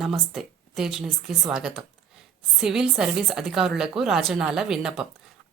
నమస్తే. తేజ్ న్యూస్కి స్వాగతం. సివిల్ సర్వీస్ అధికారులకు రాజనాల విన్నపం.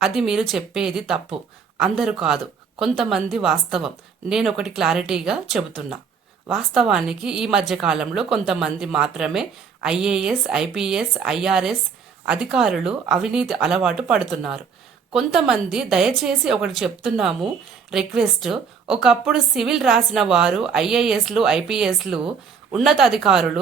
అది మీరు చెప్పేది తప్పు. అందరూ కాదు. కొంతమంది వాస్తవం. నేను ఒకటి క్లారిటీగా చెబుతున్నా. వాస్తవానికి ఈ మధ్యకాలంలో కొంతమంది మాత్రమే ఐఏఎస్ ఐపీఎస్ ఐఆర్ఎస్ అధికారులు అవినీతి అలవాటు పడుతున్నారు. కొంతమంది దయచేసి ఒకటి చెప్తున్నాము. రిక్వెస్ట్ ఒకప్పుడు సివిల్ రాసిన వారు ఐఏఎస్లు ఐపీఎస్లు ఉన్నతాధికారులు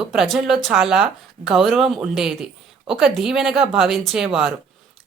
ప్రజల్లో చాలా గౌరవం ఉండేది. ఒక దీవెనగా భావించేవారు.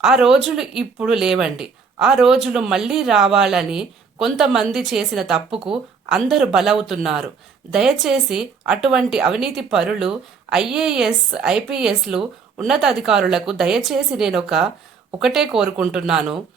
ఆ రోజులు ఇప్పుడు లేవండి. ఆ రోజులు మళ్ళీ రావాలని కొంతమంది చేసిన తప్పుకు అందరూ బలవుతున్నారు. దయచేసి అటువంటి అవినీతి పరులు ఐఏఎస్ ఐపీఎస్లు ఉన్నతాధికారులకు దయచేసి నేను ఒక ఒకటే కోరుకుంటున్నాను.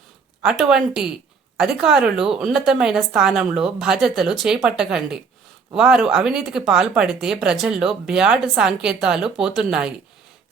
అటువంటి అధికారులు ఉన్నతమైన స్థానంలో బాధ్యతలు చేపట్టకండి. వారు అవినీతికి పాల్పడితే ప్రజల్లో బ్యాడ్ సంకేతాలు పోతున్నాయి.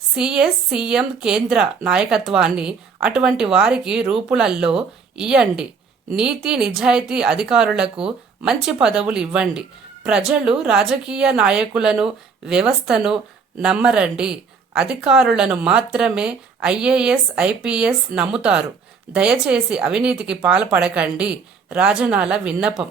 సిఎస్ సీఎం కేంద్ర నాయకత్వాన్ని అటువంటి వారికి రూపులల్లో ఇయ్యండి. నీతి నిజాయితీ అధికారులకు మంచి పదవులు ఇవ్వండి. ప్రజలు రాజకీయ నాయకులను వ్యవస్థను నమ్మరండి. అధికారులను మాత్రమే ఐఏఎస్ ఐపీఎస్ నమ్ముతారు. దయచేసి అవినీతికి పాల్పడకండి. రాజనాల విన్నపం.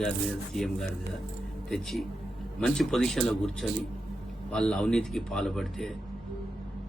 గారి మీద సీఎం గారి మీద తెచ్చి మంచి పొజిషన్లో కూర్చొని వాళ్ళ అవినీతికి పాల్పడితే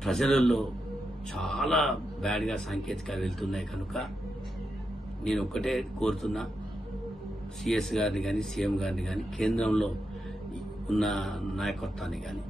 ప్రజలలో చాలా బ్యాడ్గా సాంకేతికాలు వెళ్తున్నాయి కనుక నేను ఒక్కటే కోరుతున్నా సిఎస్ గారిని కానీ సీఎం గారిని కానీ కేంద్రంలో ఉన్న నాయకత్వాన్ని కానీ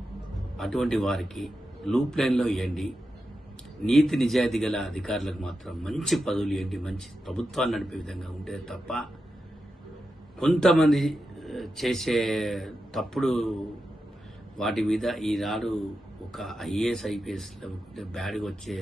అటువంటి వారికి లూప్ లైన్లో ఇవ్వండి. నీతి నిజాయితీ గల అధికారులకు మాత్రం మంచి పదవులు ఇవ్వండి. మంచి ప్రభుత్వాన్ని నడిపే విధంగా ఉంటే తప్ప కొంతమంది చేసే తప్పుడు వాటి మీద ఈనాడు ఒక ఐఏఎస్ ఐపీఎస్ బ్యాడ్గా వచ్చే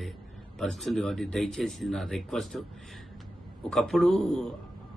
పరిస్థితి ఉంది కాబట్టి దయచేసి నా రిక్వెస్ట్. ఒకప్పుడు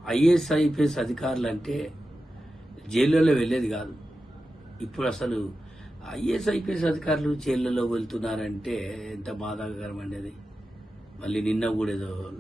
ఐఏఎస్ ఐపీఎస్ అధికారులు అంటే జైల్లో వెళ్ళేది కాదు. ఇప్పుడు అసలు ఐఏఎస్ ఐపీఎస్ అధికారులు జైళ్ళలో వెళ్తున్నారంటే ఎంత బాధాకరం అనేది మళ్ళీ నిన్న కూడా ఏదో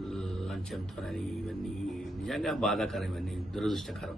లంచంతోనని ఇవన్నీ నిజంగా బాధాకరం ఇవన్నీ దురదృష్టకరం.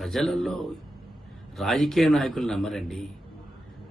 ప్రజలలో రాజకీయ నాయకులు నమ్మరండి.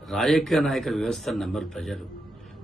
రాజకీయ నాయకుల వ్యవస్థను నమ్మరు ప్రజలు.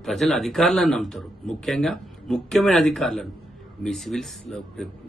ప్రజలు అధికారులను నమ్ముతారు. ముఖ్యంగా ముఖ్యమైన అధికారులను. మీ సివిల్స్లో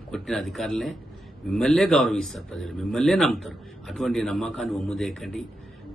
కొట్టిన అధికారులనే మిమ్మల్నే గౌరవిస్తారు ప్రజలు. మిమ్మల్నే నమ్ముతారు. అటువంటి నమ్మకాన్ని ఒమ్ముదేకండి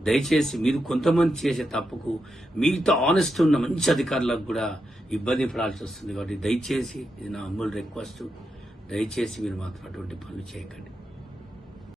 దయచేసి మీరు కొంతమంది చేసే తప్పుకు మీతో ఆనెస్ట్ ఉన్న మంచి అధికారులకు కూడా ఇబ్బంది పడాల్సి వస్తుంది కాబట్టి దయచేసి ఇది నా అమ్ముల్ రిక్వెస్ట్ దయచేసి మీరు మాత్రం అటువంటి పనులు చేయకండి.